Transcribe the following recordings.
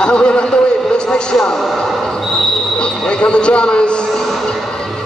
And we're underway for this next jam. Here come the jammers.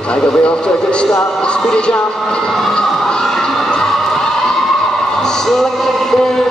Tiger Bay off to a good start. Speedy jump. Slinking through.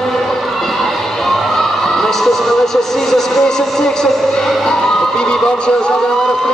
Mistress Malicious sees a space and takes it. The BB Bombshell's not going to let her through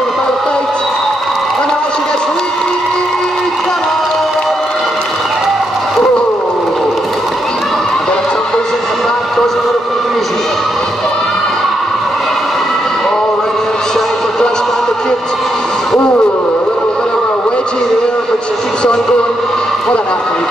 ancora Napoli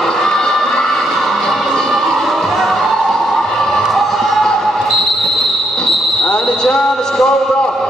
Andigiano scorra